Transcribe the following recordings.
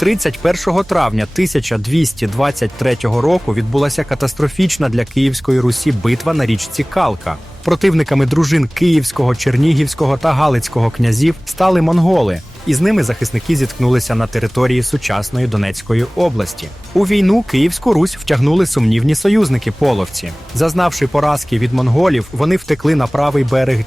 31 травня 1223 року відбулася катастрофічна для Київської Русі битва на річці Калка. Противниками дружин Київського, Чернігівського та Галицького князів стали монголи, і з ними захисники зіткнулися на території сучасної Донецької області. У війну Київську Русь втягнули сумнівні союзники половці. Зазнавши поразки від монголів, вони втекли на правий берег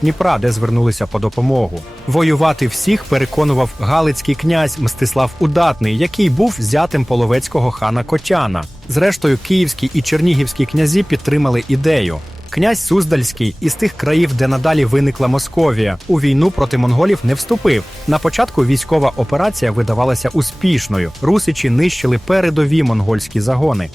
Дніпра, де звернулися по допомогу. Воювати всіх переконував Галицький князь Мстислав Удатний, який був зятем половецького хана Котяна. Зрештою, київські і чернігівські князі підтримали ідею. Князь Суздальський із тих країв, де надалі виникла Московія, у війну проти монголів не вступив. На початку військова операція видавалася успішною. Русичі нищили передові монгольські загони,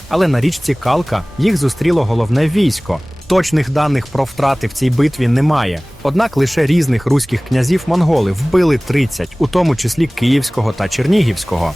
але на річці Калка їх зустріло головне військо. Точних даних про втрати в цій битві немає. Однак лише різних руських князів монголи вбили 30, у тому числі Київського та Чернігівського.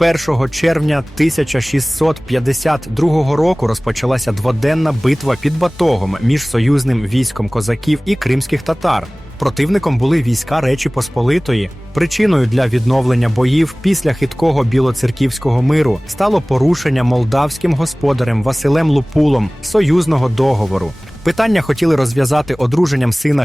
1 червня 1652 року розпочалася дводенна битва під Батогом між союзним військом козаків і кримських татар. Противником були війська Речі Посполитої. Причиною для відновлення боїв після хиткого білоцерківського миру стало порушення молдавським господарем Василем Лупулом союзного договору. Питання хотіли розв'язати одруженням сина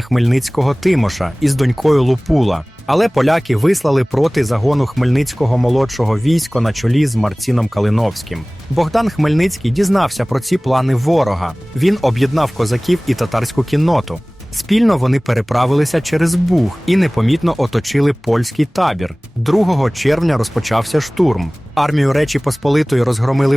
Хмельницького Тимоша із донькою Лупула. Але поляки вислали проти загону Хмельницького молодшого військо на чолі з Марціном Калиновським. Богдан Хмельницький дізнався про ці плани ворога. Він об'єднав козаків і татарську кінноту. Спільно вони переправилися через Буг і непомітно оточили польський табір. 2 червня розпочався штурм. Армію Речі Посполитої розгромили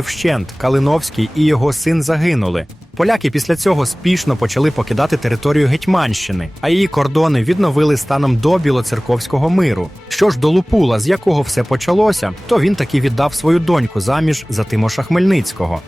вщент. Калиновський і його син загинули. Поляки після цього спішно почали покидати територію Гетьманщини, а її кордони відновили станом до білоцерковського миру. Що ж до Лупула, з якого все почалося, то він таки віддав свою доньку заміж за Тимоша Хмельницького.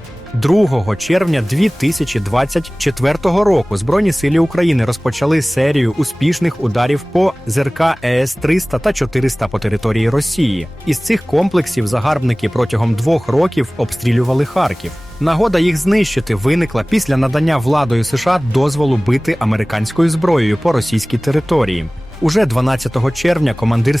2 червня 2024 року Збройні сили України розпочали серію успішних ударів по ЗРК ЕС-300 та 400 по території Росії. Із цих комплексів загарбники протягом двох років обстрілювали Харків. Нагода їх знищити виникла після надання владою США дозволу бити американською зброєю по російській території. Уже 12 червня командир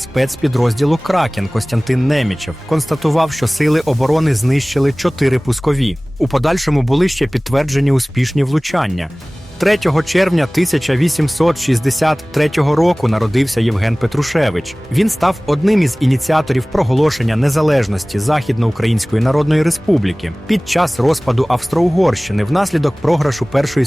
спецпідрозділу Кракен Костянтин Немічев констатував, що сили оборони знищили чотири пускові. У подальшому були ще підтверджені успішні влучання. 3 червня 1863 року народився Євген Петрушевич. Він став одним із ініціаторів проголошення незалежності Західноукраїнської Народної Республіки під час розпаду Австро-Угорщини внаслідок програшу Першої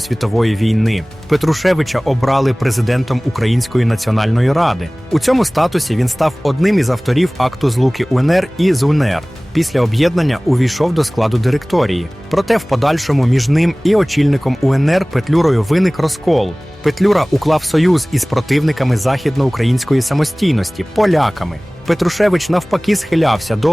світової війни. Петрушевича обрали президентом Української національної ради. У цьому статусі він став одним із авторів акту злуки УНР і ЗУНР. Після об'єднання увійшов до складу директорії. Проте в подальшому між ним і очільником УНР Петлюрою виник розкол. Петлюра уклав союз із противниками західноукраїнської самостійності поляками. Петрушевич навпаки схилявся до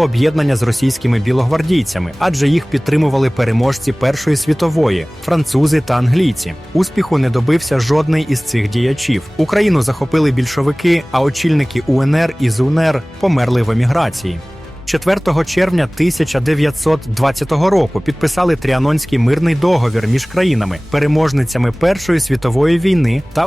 об'єднання з російськими білогвардійцями, адже їх підтримували переможці Першої світової французи та англійці. Успіху не добився жодний із цих діячів. Україну захопили більшовики, а очільники УНР і ЗУНР померли в еміграції. 4 червня 1920 року підписали Тріанонський мирний договір між країнами, переможницями Першої світової війни та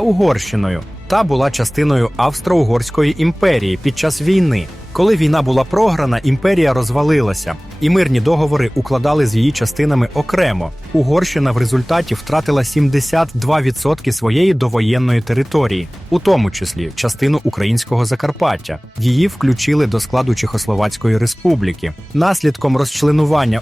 Угорщиною. Та була частиною Австро-Угорської імперії під час війни. Коли війна була програна, імперія розвалилася, і мирні договори укладали з її частинами окремо. Угорщина в результаті втратила 72% своєї довоєнної території, у тому числі частину українського Закарпаття. Її включили до складу Чехословацької республіки. Наслідком розчленування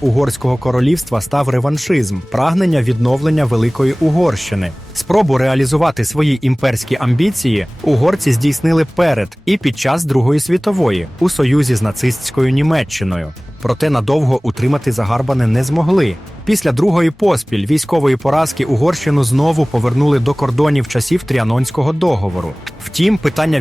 угорського королівства став реваншизм, прагнення відновлення Великої Угорщини. Спробу реалізувати свої імперські амбіції угорці здійснили перед і під час Другої світової у союзі з нацистською Німеччиною. Проте надовго утримати загарбане не змогли. Після другої поспіль військової поразки Угорщину знову повернули до кордонів часів Тріанонського договору. Втім, питання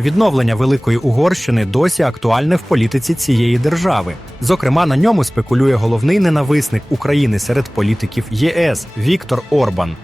відновлення Великої Угорщини досі актуальне в політиці цієї держави. Зокрема, на ньому спекулює головний ненависник України серед політиків ЄС Віктор Орбан.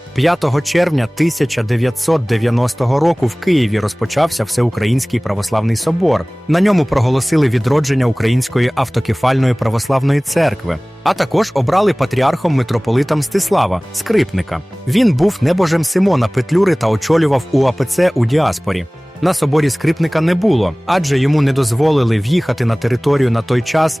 5 червня 1990 року в Києві розпочався Всеукраїнський православний собор. На ньому проголосили відродження Української автокефальної православної церкви, а також обрали патріархом митрополита Мстислава Скрипника. Він був небожем Симона Петлюри та очолював УАПЦ у діаспорі. на соборі скрипника не було, адже йому не дозволили в'їхати на територію на той час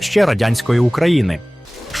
ще радянської України.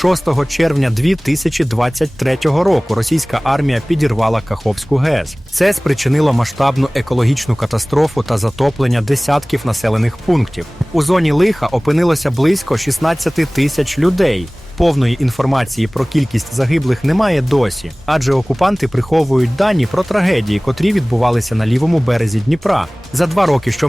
6 червня 2023 року російська армія підірвала Каховську ГЕС. Це спричинило масштабну екологічну катастрофу та затоплення десятків населених пунктів. У зоні лиха опинилося близько 16 тисяч людей. Повної інформації про кількість загиблих немає досі, адже окупанти приховують дані про трагедії, котрі відбувалися на лівому березі Дніпра. За два роки, що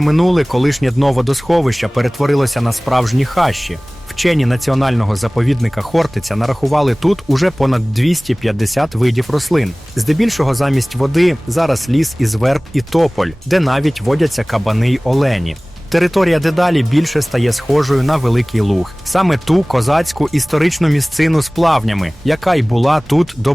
минули, колишнє дно водосховища перетворилося на справжні хащі. Вчені національного заповідника Хортиця нарахували тут уже понад 250 видів рослин. Здебільшого замість води зараз ліс із верб і тополь, де навіть водяться кабани й олені. Територія дедалі більше стає схожою на великий луг, саме ту козацьку історичну місцину з плавнями, яка й була тут до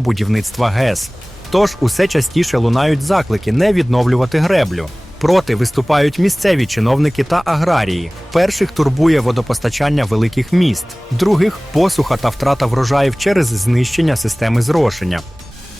будівництва ГЕС. Тож усе частіше лунають заклики не відновлювати греблю. Проти виступають місцеві чиновники та аграрії. Перших турбує водопостачання великих міст, других посуха та втрата врожаїв через знищення системи зрошення.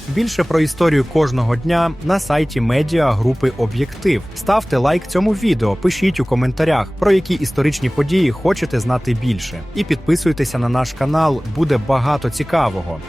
Більше про історію кожного дня на сайті медіа групи Об'єктив. Ставте лайк цьому відео, пишіть у коментарях, про які історичні події хочете знати більше. І підписуйтеся на наш канал, буде багато цікавого.